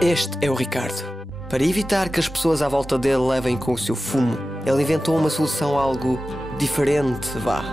Este é o Ricardo. Para evitar que as pessoas à volta dele levem com o seu fumo, ele inventou uma solução algo diferente, vá.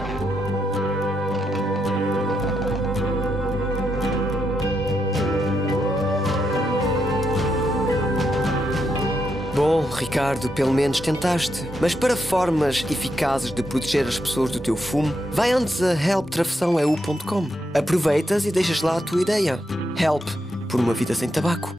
Bom, Ricardo, pelo menos tentaste. Mas para formas eficazes de proteger as pessoas do teu fumo, vai antes a helptravessãoeu.com. Aproveitas e deixas lá a tua ideia. Help por uma vida sem tabaco.